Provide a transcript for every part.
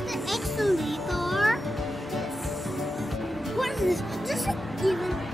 this the excavator? Yes. What is this? This is even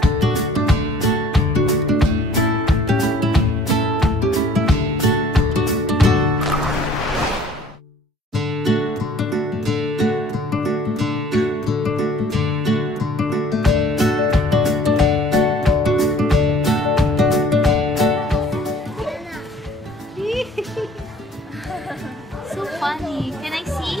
funny. Can I see?